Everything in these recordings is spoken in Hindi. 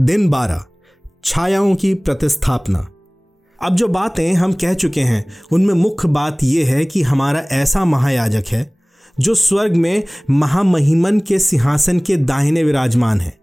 दिन बारह, छायाओं की प्रतिस्थापना। अब जो बातें हम कह चुके हैं, उनमें मुख्य बात यह है कि हमारा ऐसा महायाजक है, जो स्वर्ग में महामहिमन के सिंहासन के दाहिने विराजमान है।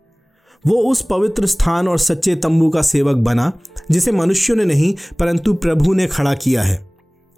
वो उस पवित्र स्थान और सच्चे तंबू का सेवक बना, जिसे मनुष्यों ने नहीं, परंतु प्रभु ने खड़ा किया है।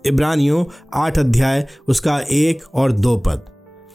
इब्रानियों आठ अध्याय, उसका एक और दो पद।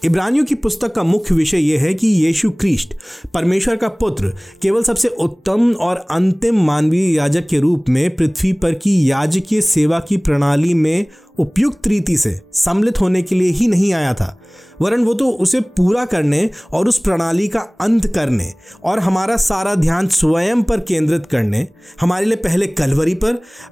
इब्रानियों की पुस्तक का मुख्य विषय यह है कि यीशु क्रिस्ट, परमेश्वर का पुत्र, केवल सबसे उत्तम और अंतिम मानवीय याजक के रूप में पृथ्वी पर की याजकीय सेवा की प्रणाली में उपयुक्त रीति से सम्मिलित होने के लिए ही नहीं आया था। वरन वो तो उसे पूरा करने और उस प्रणाली का अंत करने और हमारा सारा ध्यान स्वयं पर केंद्रित करने, हमारे लिए पहले कलवरी पर,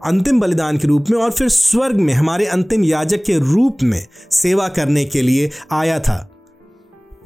अंतिम बलिदान के रूप में और फिर स्वर्ग में, हमारे अंतिम याजक के रूप में सेवा करने के लिए आया था।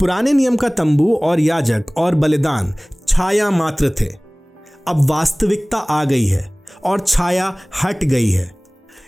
पुराने नियम का तंबू और याजक और बलिदान छाया मात्र थे। अब वास्तविकता आ गई है और छाया हट गई है।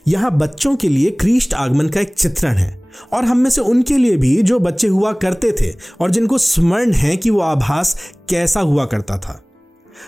यहाँ बच्चों के लिए क्रीष्ट आगमन का एक चित्रण है। और हम में से उनके लिए भी जो बच्चे हुआ करते थे और जिनको स्मरण है कि वो आभास कैसा हुआ करता था।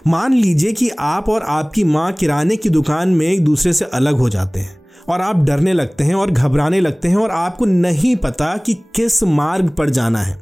मान लीजिए कि आप और आपकी माँ किराने की दुकान में एक दूसरे से अलग हो जाते हैं और आप डरने लगते हैं और घबराने लगते हैं और आपको नहीं पता कि किस मार्ग पर जाना है।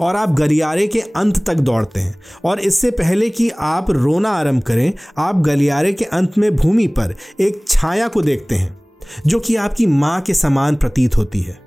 और आप गलियारे के अंत तक दौड़ते हैं और इससे पहले कि आप रोना आरंभ करें, आप गलियारे के अंत में भूमि पर एक छाया को देखते हैं। जो कि आपकी माँ के समान प्रतीत होती है।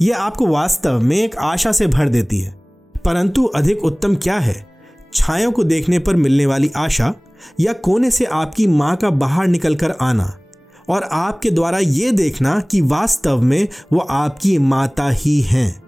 यह आपको वास्तव में एक आशा से भर देती है। परंतु अधिक उत्तम क्या है? छायों को देखने पर मिलने वाली आशा या कोने से आपकी माँ का बाहर निकलकर आना और आपके द्वारा यह देखना कि वास्तव में वो आपकी माता ही हैं।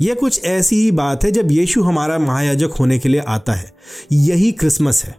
यह कुछ ऐसी ही बात है जब यीशु हमारा महायाजक होने के लिए आता है। यही क्रिसमस है।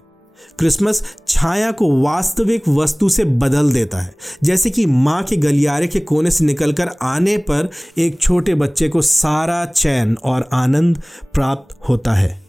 क्रिसमस छाया को वास्तविक वस्तु से बदल देता है। जैसे कि माँ के गलियारे के कोने से निकलकर आने पर एक छोटे बच्चे को सारा चैन और आनंद प्राप्त होता है।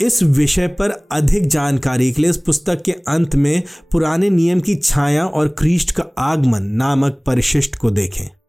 इस विषय पर अधिक जानकारी के लिए इस पुस्तक के अंत में पुराने नियम की छाया और क्रीष्ट का आगमन नामक परिशिष्ट को देखें।